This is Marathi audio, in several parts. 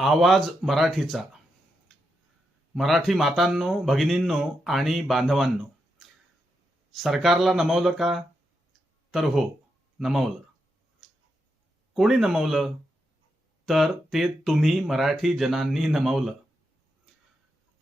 आवाज मराठीचा. मराठी मातांनो भगिनींनो आणि बांधवांनो सरकारला नमवलं का? तर हो नमवलं. कोणी नमवलं? तर ते तुम्ही मराठी जनांनी नमवलं.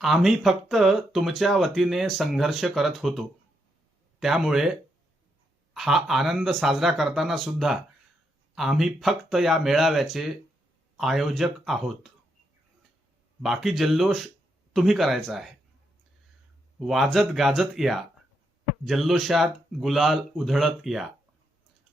आम्ही फक्त तुमच्या वतीने संघर्ष करत होतो. त्यामुळे हा आनंद साजरा करताना सुद्धा आम्ही फक्त या मेळाव्याचे आयोजक आहोत. बाकी जल्लोष तुम्ही करायचा आहे. वाजत गाजत या. जल्लोषात गुलाल उधळत या.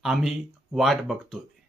आम्ही वाट बघतोय.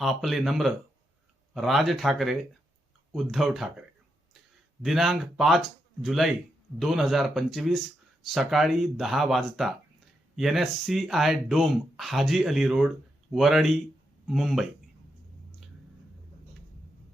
आपले नम्र राज ठाकरे उद्धव ठाकरे. दिनांक पाच जुलै दोन हजार पंचवीस सकाळी दहा वाजता N S C I dome Haji Ali road Worli Mumbai.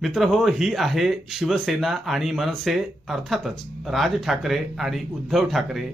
मित्र हो ही आहे शिवसेना आणि मनसे अर्थातच राज ठाकरे आणि उद्धव ठाकरे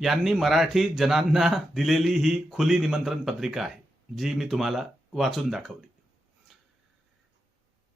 यांनी मराठी जनांना दिलेली ही खुली निमंत्रण पत्रिका आहे जी मी तुम्हाला वाचून दाखवली.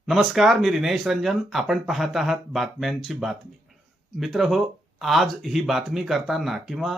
नमस्कार मी रिनेश रंजन. आपण पाहत आहात बातम्यांची बातमी. मित्र हो आज ही बातमी करताना किंवा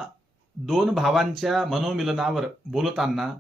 दोन भावांच्या मनोमिलनावर बोलताना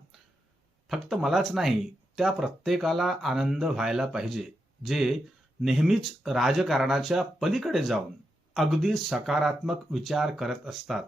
फक्त मलाच नाही त्या प्रत्येकाला आनंद व्हायला पाहिजे. जे नेहमीच राजकारणाच्या पलीकडे जाऊन अगदी सकारात्मक विचार करत असतात.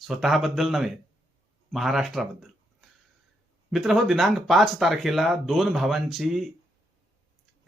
स्वतःबद्दल नव्हे महाराष्ट्राबद्दल. मित्र हो दिनांक पाच तारखेला दोन भावांची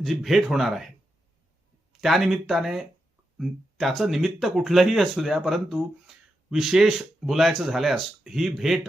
जी भेट होणार आहे त्यानिमित्ताने त्याचं निमित्त कुठलंही असू द्या परंतु विशेष बोलायचं झाल्यास ही भेट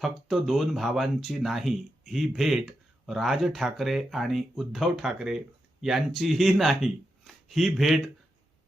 फक्त दोन भावांची नाही ही भेट राज ठाकरे आणि उद्धव ठाकरे यांचीही नाही. ही भेट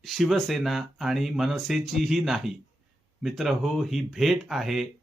शिवसेना आणि मनसेचीही नाही. मित्र हो ही भेट आहे.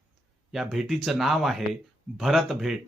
या भेटीचं नाव आहे भरत भेट.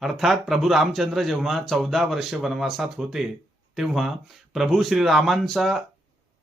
अर्थात प्रभू रामचंद्र जेव्हा चौदा वर्ष वनवासात होते तेव्हा प्रभू श्रीरामांचा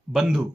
बंधू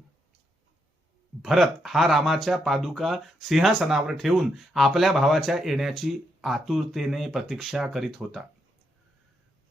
भरत हा रामाच्या पादुका सिंहासनावर ठेवून आपल्या भावाच्या येण्याची आतुरतेने प्रतीक्षा करीत होता.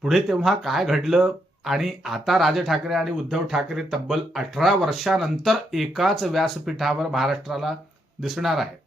पुढे तेव्हा काय घडलं आणि आता राज ठाकरे आणि उद्धव ठाकरे तब्बल अठरा वर्षानंतर एकाच व्यासपीठावर महाराष्ट्राला दिसणार आहे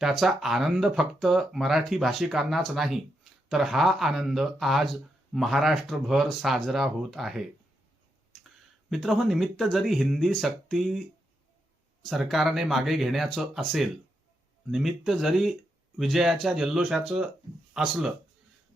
त्याचा आनंद फक्त मराठी भाषिकांनाच नाही तर हा आनंद आज महाराष्ट्रभर साजरा होत आहे. मित्र हो निमित्त जरी हिंदी सक्ती सरकारने मागे घेण्याचं असेल निमित्त जरी विजयाच्या जल्लोषाचं असलं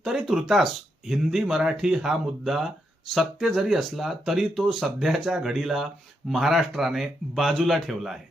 तरी तुर्तास हिंदी मराठी हा मुद्दा सत्य जरी असला तरी तो सध्याच्या घडीला महाराष्ट्राने बाजूला ठेवला आहे.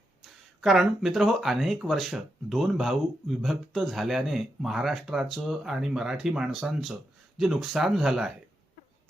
कारण मित्र हो अनेक वर्ष दोन भाऊ विभक्त झाल्याने महाराष्ट्राचं आणि मराठी माणसांचं जे नुकसान झालं आहे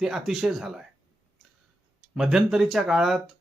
ते अतिशय झालं आहे. मध्यंतरीच्या काळात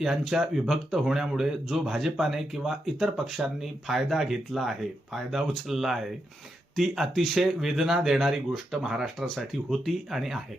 यांच्या विभक्त होण्यामुळे जो भाजपाने किंवा इतर पक्षांनी फायदा घेतला आहे फायदा उचलला आहे ती अतिशय वेदना देणारी गोष्ट महाराष्ट्रासाठी होती आणि आहे.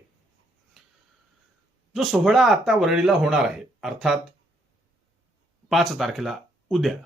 जो सोहळा आता वरळीला होणार आहे अर्थात पाच तारखेला उद्या.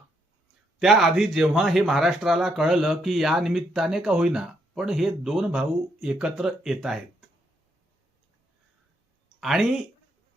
त्याआधी जेव्हा हे महाराष्ट्राला कळलं की या निमित्ताने का होईना पण हे दोन भाऊ एकत्र येत आहेत. आणि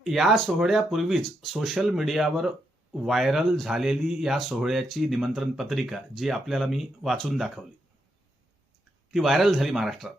या सोहळ्यापूर्वीच सोशल मीडियावर व्हायरल झालेली या सोहळ्याची निमंत्रण पत्रिका जी आपल्याला मी वाचून दाखवली ती व्हायरल झाली महाराष्ट्रात.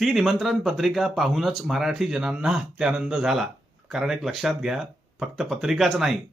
ती निमंत्रण पत्रिका पाहूनच मराठी जनांना हत्यानंद झाला. कारण एक लक्षात घ्या फक्त पत्रिकाच नाही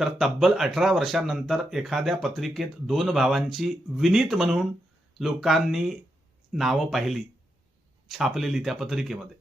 तर तब्बल अठरा वर्षांनंतर एखाद्या पत्रिकेत दोन भावांची विनीत म्हणून लोकांनी नावं पाहिली छापलेली त्या पत्रिकेमध्ये.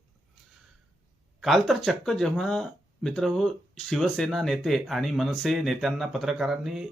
काल तर चक्क जेव्हा मित्र हो शिवसेना नेते आणि मनसे नेत्यांना पत्रकारांनी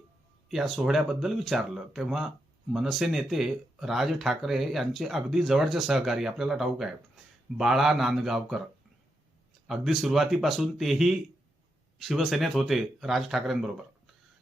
या सोहळ्याबद्दल विचारलं तेव्हा मनसे नेते राज ठाकरे यांचे अगदी जवळचे सहकारी आपल्याला ठाऊक आहे बाळा नांदगावकर. अगदी सुरुवातीपासून तेही शिवसेनेत होते राज ठाकरेंबरोबर.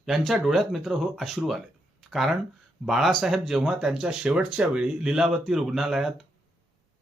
यांच्या डोळ्यात मित्र हो अश्रू आले. कारण बाळासाहेब जेव्हा त्यांच्या शेवटच्या वेळी लीलावती रुग्णालयात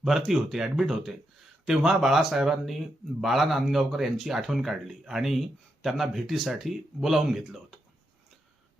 भरती होते ॲडमिट होते तेव्हा बाळासाहेबांनी बाळा नांदगावकर यांची आठवण काढली आणि त्यांना भेटीसाठी बोलावून घेतलं होतं.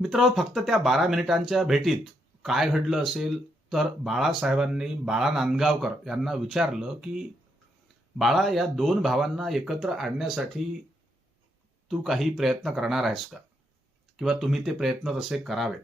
मित्र फक्त त्या बारा मिनिटांच्या भेटीत काय घडलं असेल तर बाळासाहेबांनी बाळा नांदगावकर यांना विचारलं की बाळा या दोन भावांना एकत्र आणण्यासाठी तू काही प्रयत्न करणार आहेस का? किंवा तुम्ही ते प्रयत्न तसे करावे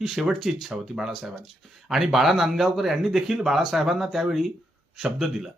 ही शेवटची इच्छा होती बाळासाहेबांची. आणि बाळा नांदगावकर यांनी देखील बाळासाहेबांना त्यावेळी शब्द दिला.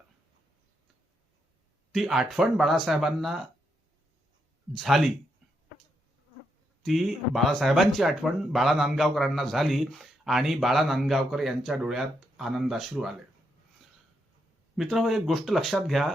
ती आठवण बाळासाहेबांना झाली. ती बाळासाहेबांची आठवण बाळा नांदगावकरांना झाली आणि बाळा नांदगावकर यांच्या डोळ्यात आनंदाश्रू आले. मित्र एक गोष्ट लक्षात घ्या.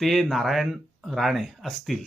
ते नारायण राणे असतील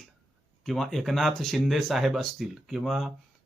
किंवा एकनाथ शिंदे साहेब असतील किंवा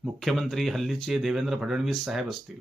मुख्यमंत्री हल्लीचे देवेंद्र फडणवीस साहेब असतील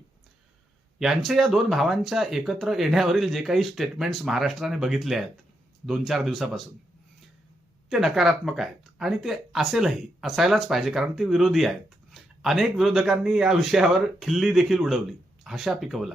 यांच्या या दोन भावांच्या एकत्र येण्यावरील जे काही स्टेटमेंट्स महाराष्ट्राने बघितले आहेत दोन चार दिवसापासून ते नकारात्मक आहेत. आणि ते असेलही असायलाच पाहिजे कारण ते विरोधी आहेत. अनेक विरोधकांनी या विषयावर खिल्ली देखील उडवली हशा पिकवला.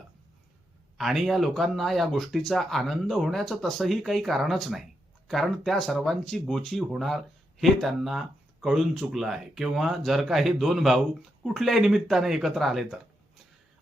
आणि या लोकांना या गोष्टीचा आनंद होण्याचं तसंही काही कारणच नाही. कारण त्या सर्वांची गोची होणार हे त्यांना कळून चुकलं आहे. किंवा जर का हे दोन भाऊ कुठल्याही निमित्ताने एकत्र आले तर.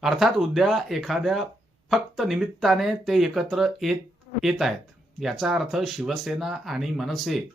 अर्थात उद्या एखाद्या फक्त निमित्ताने ते एकत्र येत येत आहेत. याचा अर्थ शिवसेना आणि मनसे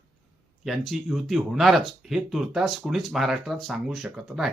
यांची युती होणारच हे तुर्तास कुणीच महाराष्ट्रात सांगू शकत नाही.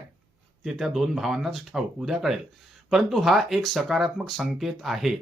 ते त्या दोन भावांनाच ठाऊक उद्या कळेल. परंतु हा एक सकारात्मक संकेत आहे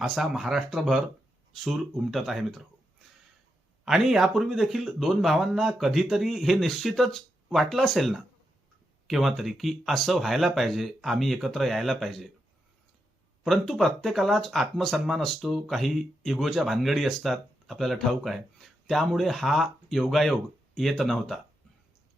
असा महाराष्ट्रभर सूर उमटत आहे मित्र. आणि यापूर्वी देखील दोन भावांना कधीतरी हे निश्चितच वाटलं असेल ना? केव्हा तरी की असं व्हायला पाहिजे आम्ही एकत्र यायला पाहिजे. परंतु प्रत्येकालाच आत्मसन्मान असतो काही इगोच्या भानगडी असतात आपल्याला ठाऊक आहे. त्यामुळे हा योगायोग येत नव्हता.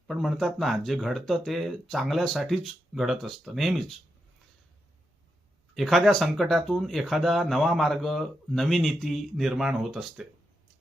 पण म्हणतात ना जे घडतं ते चांगल्यासाठीच घडत असतं नेहमीच. एखाद्या संकटातून एखादा नवा मार्ग नवी नीती निर्माण होत असते.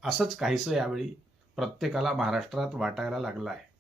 असंच काहीसं यावेळी प्रत्येकाला महाराष्ट्रात वाटायला लागलं आहे.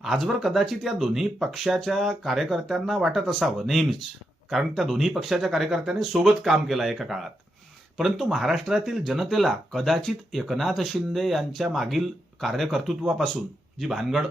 आजवर कदाचित या दोन्ही पक्षाच्या कार्यकर्त्यांना वाटत असावं नेहमीच. कारण त्या दोन्ही पक्षाच्या कार्यकर्त्यांनी सोबत काम केलं एका काळात. परंतु महाराष्ट्रातील जनतेला कदाचित एकनाथ शिंदे यांच्या मागील कार्यकर्तृत्वापासून जी भानगड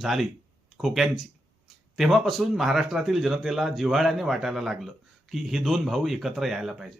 झाली खोक्यांची तेव्हापासून महाराष्ट्रातील जनतेला जिव्हाळ्याने वाटायला लागलं की हे दोन भाऊ एकत्र यायला पाहिजे.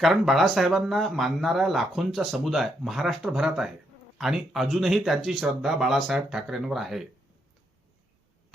कारण बाळासाहेबांना मानणारा लाखोंचा समुदाय महाराष्ट्रभरात आहे आणि अजूनही त्यांची श्रद्धा बाळासाहेब ठाकरेंवर आहे.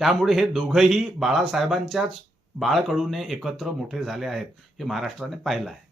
त्यामुळे हे दोघंही बाळासाहेबांच्याच बाळकडूने एकत्र मोठे झाले आहेत हे महाराष्ट्राने पाहिलं आहे.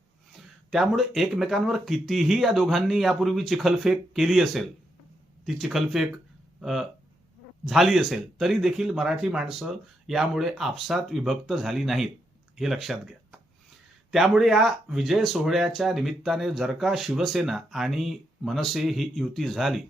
त्यामुळे एकमेकांवर कितीही या दोघांनी यापूर्वी चिखलफेक केली असेल ती चिखलफेक झाली असेल तरी देखील मराठी माणसं यामुळे आपसात विभक्त झाली नाहीत हे लक्षात घ्या. त्यामुळे या विजय सोहळ्याच्या निमित्ताने जर का शिवसेना आणि मनसे ही युती झाली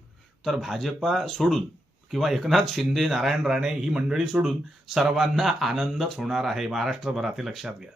तर भाजपा सोडून किंवा एकनाथ शिंदे नारायण राणे ही मंडळी सोडून सर्वांना आनंदच होणार आहे महाराष्ट्रभरात हे लक्षात घ्या.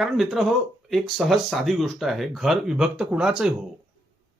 कारण मित्र हो एक सहज साधी गोष्ट आहे. घर विभक्त कुणाचंही हो.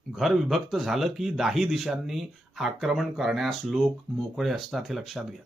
घर विभक्त झालं की दाही दिशांनी आक्रमण करण्यास लोक मोकळे असतात हे लक्षात घ्या.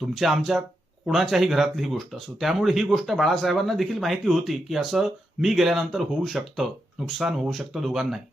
तुमच्या आमच्या कुणाच्याही घरातली ही गोष्ट असो. त्यामुळे ही गोष्ट बाळासाहेबांना देखील माहिती होती की असं मी गेल्यानंतर होऊ शकतं. नुकसान होऊ शकतं दोघांनाही.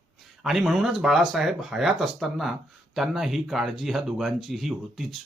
आणि म्हणूनच बाळासाहेब हयात असताना त्यांना ही काळजी ह्या दोघांचीही होतीच.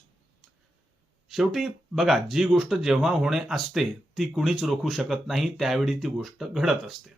शेवटी बघा जी गोष्ट जेव्हा होणे असते ती कुणीच रोखू शकत नाही त्यावेळी ती गोष्ट घडत असते.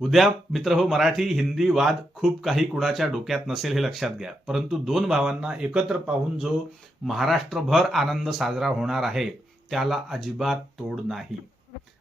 उद्या मित्र हो मराठी हिंदी वाद खूप काही कुणाच्या डोक्यात नसेल हे लक्षात घ्या. परंतु दोन भावांना एकत्र पाहून जो महाराष्ट्रभर आनंद साजरा होणार आहे त्याला अजिबात तोड नाही.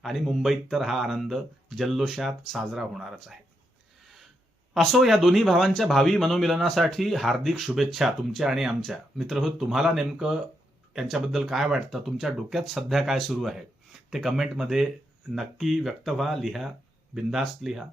आणि मुंबईत तर हा आनंद जल्लोषात साजरा होणारच आहे. असो या दोन्ही भावांच्या भावी मनोमिलनासाठी हार्दिक शुभेच्छा तुमच्या आणि आमच्या. मित्र हो तुम्हाला नेमकं यांच्याबद्दल काय वाटतं? तुमच्या डोक्यात सध्या काय सुरू आहे? ते कमेंटमध्ये नक्की व्यक्त व्हा लिहा बिंदास्त लिहा.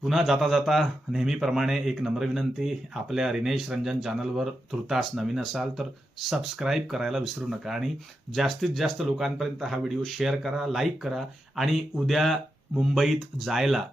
पुन्हा जाता जाता नेहमीप्रमाणे एक नम्र विनंती आपल्या रिनेश रंजन चॅनलवर तृतास नवीन असाल तर सबस्क्राईब करायला विसरू नका आणि जास्तीत जास्त लोकांपर्यंत हा व्हिडिओ शेअर करा लाईक करा आणि उद्या मुंबईत जायला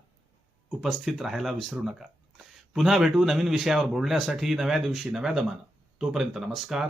उपस्थित राहायला विसरू नका. पुन्हा भेटू नवीन विषयावर बोलण्यासाठी नव्या दिवशी नव्या दमानं. तोपर्यंत नमस्कार.